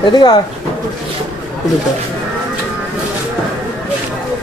এদিকে।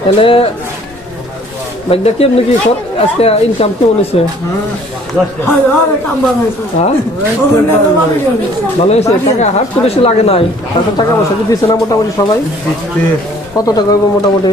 তাহলে ভাইটা কেমনি কি আজকে ইনকাম কেমন হয়েছে হ্যাঁ? ভালো হয়েছে টাকা হাট তো বেশি লাগে নাই। তারপর টাকা পয়সা দিচ্ছে না মোটামুটি সবাই? কত টাকা মোটামুটি?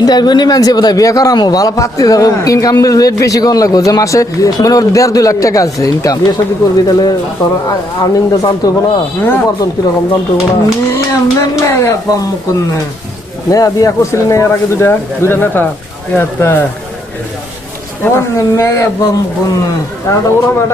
ইন্টারভিউ নিয়ে মানছে বোধহয় বিয়ে করামো ভালো পাত্রী ধরো ইনকাম রেট বেশি কোন লাগবো যে মাসে মানে ওর দেড় দুই লাখ টাকা আছে ইনকাম বিয়ে শাদি করবি তাহলে তোর আর্নিংটা জানতে হব না? উপার্জন কীরকম জানতে হব না? নে বিয়া করছিলি না এর আগে দুইটা দুইটা নেতা।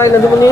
এনে দেবো নি?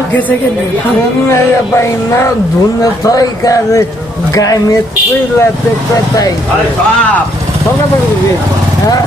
হ্যাঁ?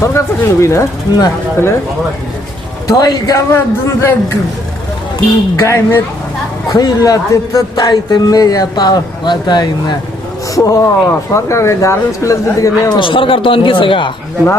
সরকার চাকরি নিবি না? না। তাহলে? তোই গাবা দুনরে গাইমে খুইলাতে তো তাই তো মেয়া পাওয়া পাতাই না। সরকার তো অনেক না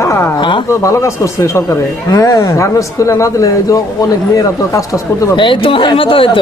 তো ভালো কাজ করছে সরকারে। হ্যাঁ। গার্মেন্টস খুলে না দিলে অনেক মেয়েরা তো কাজ টাজ করতে পারবে এই তোমার মতো হইতো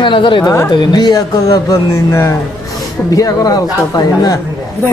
ম্যানেজার হইতো হ্যাঁ? বিয়া করা পারনি না। বিয়া করা তাই না।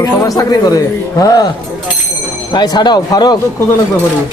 সবাই চাকরি করে হ্যাঁ ভাই ছাড়াও ফারুক দুঃখজনক ব্যাপারই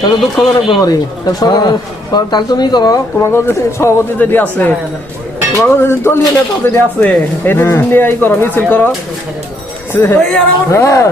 তাহলে দুঃখজনক ব্যাপারই তাহলে তুমি করো তোমাকে যে সভাপতি যদি আছে তোমাকে যে দলীয় নেতা যদি আছে এটা তুমি নিয়ে করো মিছিল করো হ্যাঁ